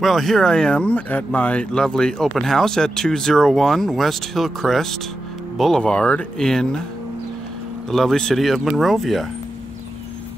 Well, here I am at my lovely open house at 201 West Hillcrest Boulevard in the lovely city of Monrovia.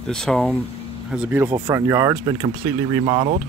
This home has a beautiful front yard, it's been completely remodeled.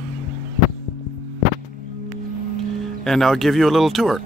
And I'll give you a little tour.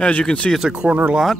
As you can see, it's a corner lot,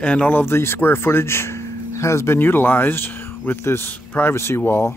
and all of the square footage has been utilized with this privacy wall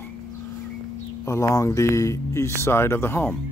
along the east side of the home.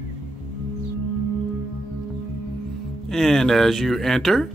And as you enter,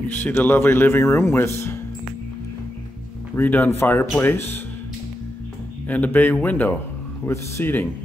you see the lovely living room with redone fireplace and a bay window with seating.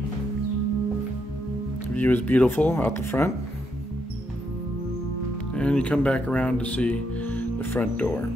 The view is beautiful out the front. And you come back around to see the front door.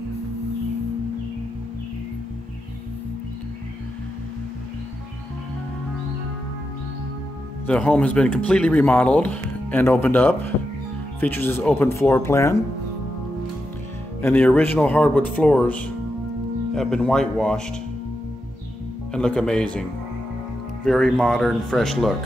The home has been completely remodeled and opened up. Features this open floor plan. And the original hardwood floors have been whitewashed and look amazing. Very modern, fresh look.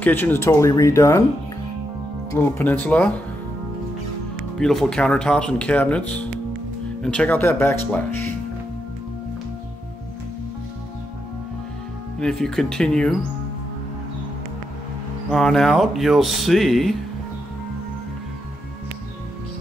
Kitchen is totally redone. Little peninsula. Beautiful countertops and cabinets. And check out that backsplash. And if you continue on out, you'll see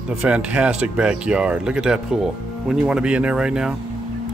the fantastic backyard. Look at that pool. Wouldn't you want to be in there right now?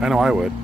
I know I would.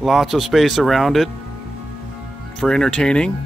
Lots of space around it for entertaining.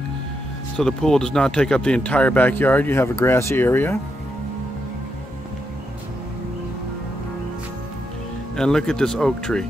So the pool does not take up the entire backyard. You have a grassy area. And look at this oak tree.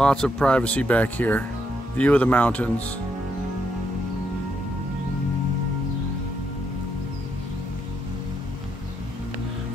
Lots of privacy back here. View of the mountains.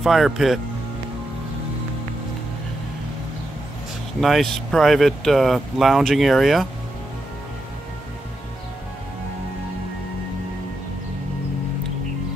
Fire pit. Nice private uh, lounging area.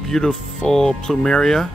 Beautiful plumeria.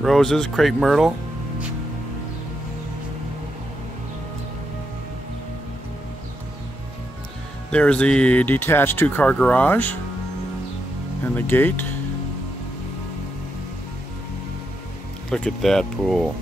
Roses, crepe myrtle. There's the detached two-car garage and the gate. Look at that pool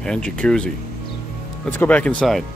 and jacuzzi. Let's go back inside.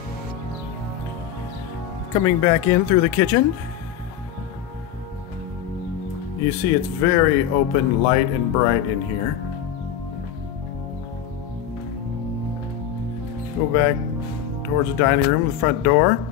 Coming back in through the kitchen. You see it's very open, light and bright in here. Go back towards the dining room, the front door.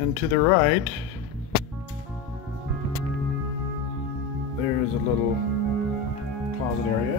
And to the right, there's a little closet area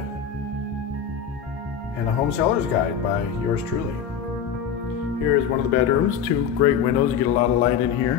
and a home seller's guide by yours truly. Here is one of the bedrooms, two great windows, you get a lot of light in here.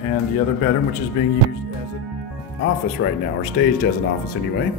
And the other bedroom, which is being used as an office right now, or staged as an office anyway,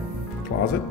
closet.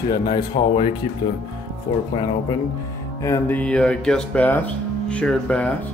See that nice hallway, keep the floor plan open. And the uh, guest bath, shared bath.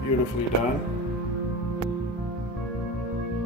Beautifully done.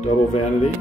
Double vanity.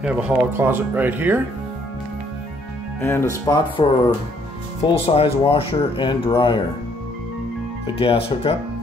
Have a hall closet right here. And a spot for full-size washer and dryer. The gas hookup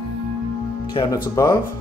cabinets above.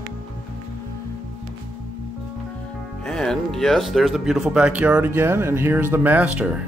And yes, there's the beautiful backyard again, and here's the master,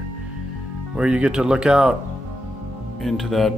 where you get to look out into that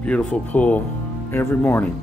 beautiful pool every morning.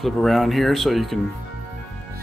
Flip around here so you can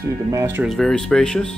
see the master is very spacious.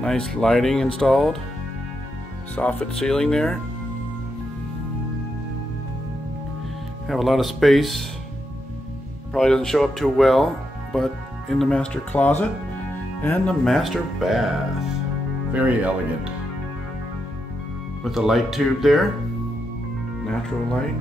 Nice lighting installed. Soffit ceiling there. Have a lot of space. Probably doesn't show up too well, but in the master closet and the master bath. Very elegant. With a light tube there, natural light.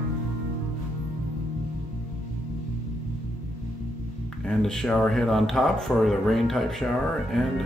and the shower head on top for the rain type shower and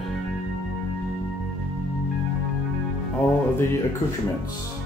all of the accoutrements.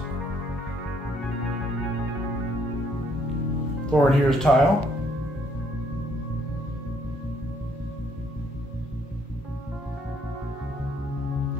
Floor here is tile.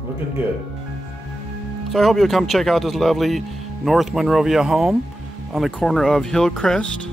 Looking good. So I hope you'll come check out this lovely North Monrovia home on the corner of Hillcrest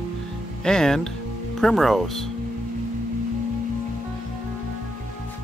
and Primrose.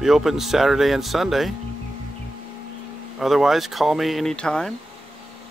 Be open Saturday and Sunday. Otherwise, call me anytime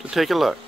to take a look.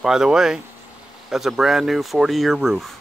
By the way, that's a brand new 40 year roof.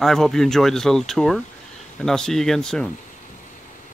I hope you enjoyed this little tour, and I'll see you again soon.